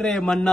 இன்றைய மன்னா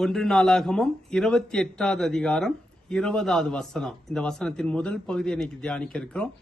ஒன்று நாளாகமும் இருபத்தி எட்டாவது அதிகாரம் இருபதாவது வசனம். இந்த வசனத்தின் முதல் பகுதி இன்னைக்கு தியானிக்க இருக்கிறோம்.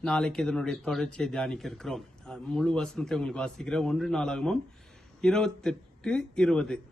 நாளைக்கு இதனுடைய தொடர்ச்சியை தியானிக்க இருக்கிறோம். முழு வசனத்தை உங்களுக்கு வாசிக்கிறேன். ஒன்று நாளாகமும் இருபத்தெட்டு இருபது.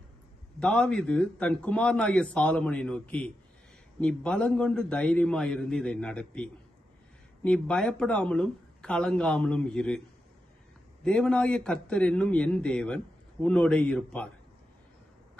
தாவிது தன் குமாரனாகிய சாலமனை நோக்கி நீ பலங்கொண்டு தைரியமாயிருந்து இதை நடத்தி நீ பயப்படாமலும் கலங்காமலும் இரு. தேவனாகிய கர்த்தர் என்னும் என் தேவன் உன்னோட இருப்பார்.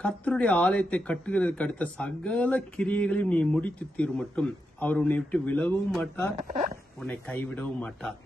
கர்த்தருடைய ஆலயத்தை கட்டுகிறதுக்கு அடுத்த சகல கிரியைகளையும் நீ முடித்து தீர் மட்டும் அவர் உன்னை விட்டு விலகவும் மாட்டார் உன்னை கைவிடவும் மாட்டார்.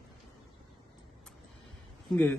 இங்கு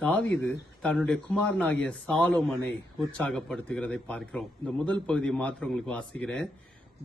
தாவிது தன்னுடைய குமாரனாகிய சாலோமனை உற்சாகப்படுத்துகிறதை பார்க்கிறோம். இந்த முதல் பகுதியை மாத்திரம் உங்களுக்கு வாசிக்கிறேன்.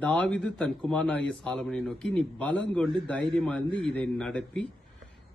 தாவிது தன் குமாரனாகிய சாலமனை நோக்கி நீ பலங்கொண்டு தைரியமா இருந்து இதை நடப்பி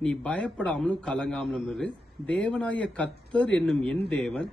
நீ பயப்படாமலும் கலங்காமலும் இரு. தேவனாகிய கத்தர் என்னும் என் தேவன்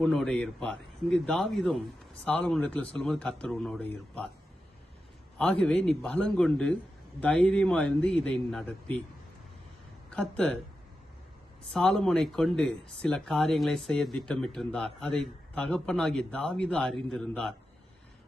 உன்னோட இருப்பார். இங்கு தாவிதம் சாலமனிடத்தில் சொல்லும்போது கத்தர் உன்னோட இருப்பார். ஆகவே நீ பலங்கொண்டு தைரியமா இருந்து இதை நடப்பி கத்தர் சாலமோனை கொண்டு சில காரியங்களை செய்ய திட்டமிட்டிருந்தார். அதை தகப்பனாகிய தாவிதம் அறிந்திருந்தார்.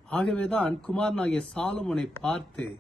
ஆகவேதான் குமாரனாகிய சாலமோனை பார்த்து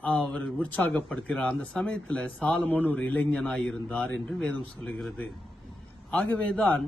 அவர் உற்சாகப்படுத்துகிறார் அந்த சமயத்தில் சாலமோன் ஒரு இளைஞனாய் இருந்தார் என்று வேதம் சொல்லுகிறது. ஆகவேதான்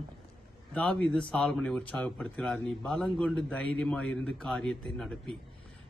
தாவிது சாலமனை உற்சாகப்படுத்துகிறார். நீ பலங்கொண்டு தைரியமாக இருந்து காரியத்தை நடப்பி.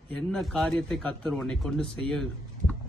என்ன காரியத்தை கத்தர் உன்னை கொண்டு செய்ய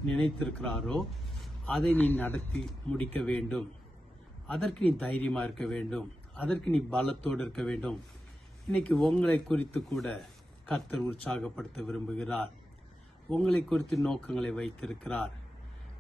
நினைத்திருக்கிறாரோ அதை நீ நடத்தி முடிக்க வேண்டும். அதற்கு நீ தைரியமாக இருக்க வேண்டும். அதற்கு நீ பலத்தோடு இருக்க வேண்டும். இன்னைக்கு உங்களை குறித்து கூட கர்த்தர் உற்சாகப்படுத்த விரும்புகிறார். உங்களை குறித்து நோக்கங்களை வைத்திருக்கிறார்.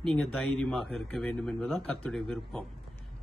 நீங்கள் தைரியமாக இருக்க வேண்டும் என்பதுதான் கத்துடைய விருப்பம்.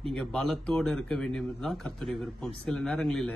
நீங்கள் பலத்தோடு இருக்க வேண்டும் என்பதுதான் கத்துடைய விருப்பம். சில நேரங்களில்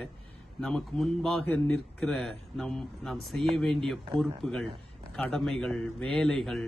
நமக்கு முன்பாக நிற்கிற நம் நாம் செய்ய வேண்டிய பொறுப்புகள் கடமைகள் வேலைகள்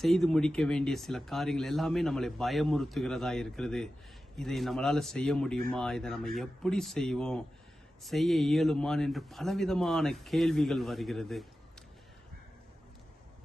செய்து முடிக்க வேண்டிய சில காரியங்கள் எல்லாமே நம்மளை பயமுறுத்துகிறதா இருக்கிறது. இதை நம்மளால் செய்ய முடியுமா? இதை நம்ம எப்படி செய்வோம்? செய்ய இயலுமான் என்று பலவிதமான கேள்விகள் வருகிறது.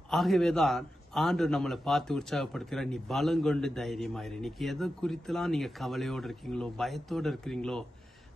ஆகவேதான் ஆண்டு நம்மளை பார்த்து உற்சாகப்படுத்துகிற நீ பலம் கொண்டு தைரியமாயிரு. இன்னைக்கு எதை குறித்துலாம் நீங்க கவலையோடு இருக்கீங்களோ பயத்தோடு இருக்கிறீங்களோ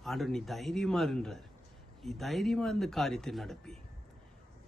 ஆண்டு நீ தைரியமா இருன்றார். நீ தைரியமா இந்த காரியத்தை நடப்பி.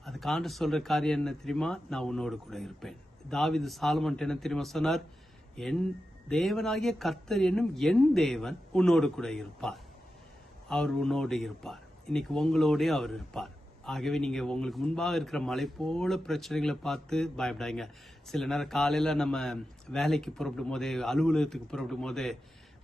அதுக்கு ஆண்டு சொல்ற காரியம் என்ன தெரியுமா? நான் உன்னோடு கூட இருப்பேன். தாவிது சாலமன் என்ன தெரியுமா சொன்னார்? என் தேவனாகிய கர்த்தர் என்னும் என் தேவன் உன்னோடு கூட இருப்பார். அவர் உன்னோடு இருப்பார். இன்னைக்கு உங்களோடே அவர் இருப்பார். ஆகவே நீங்கள் உங்களுக்கு முன்பாக இருக்கிற மலை போல பிரச்சனைகளை பார்த்து பயப்படாங்க சில நேரம் காலையில் நம்ம வேலைக்கு புறப்படும் போதே அலுவலகத்துக்கு புறப்படும் போதே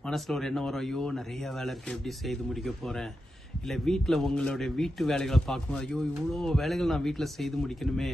மனசில் ஒரு எண்ணம் வரும். ஐயோ நிறைய வேலை இருக்குது எப்படி செய்து முடிக்க போகிறேன் இல்லை வீட்டில் உங்களுடைய வீட்டு வேலைகளை பார்க்கும்போது ஐயோ இவ்வளோ வேலைகள் நான் வீட்டில் செய்து முடிக்கணுமே.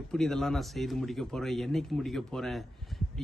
எப்படி இதெல்லாம் நான் செய்து முடிக்க போகிறேன் என்னைக்கு முடிக்க போகிறேன்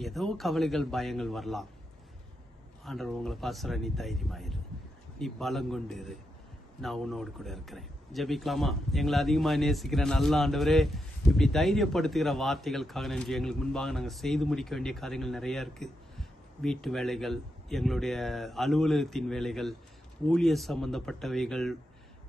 ஏதோ கவலைகள் பயங்கள் வரலாம். ஆண்டவர் உங்களை பாசுற நீ தைரியமாயிரு. நீ பலங்கொண்டு இரு. நான் உன்னோடு கூட இருக்கிறேன். ஜெபிக்கலாமா? எங்களை அதிகமாக நேசிக்கிற நல்ல ஆண்டவரே இப்படி தைரியப்படுத்துகிற வார்த்தைகளுக்காக நன்றி. எங்களுக்கு முன்பாக நாங்கள் செய்து முடிக்க வேண்டிய காரியங்கள் நிறைய இருக்கு. வீட்டு வேலைகள் எங்களுடைய அலுவலகத்தின் வேலைகள் ஊழியர் சம்பந்தப்பட்டவைகள்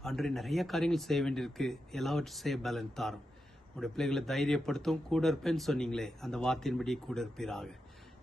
அன்று நிறைய காரியங்கள் செய்ய வேண்டியிருக்கு. எல்லாவற்றையும் செய்ய பலன் தாரும். உங்களுடைய பிள்ளைகளை தைரியப்படுத்தும் கூட இருப்பேன்னு சொன்னீங்களே அந்த வார்த்தையின்படி கூட இருப்பீராக.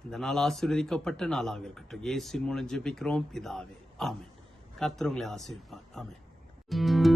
இந்த நாள் ஆசீர்வதிக்கப்பட்ட நாளாக இருக்கட்டும். ஏசி மூலம் ஜெபிக்கிறோம். பிதாவே. ஆமே கர்த்தர் உங்களை ஆசீர்வார்